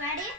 ready?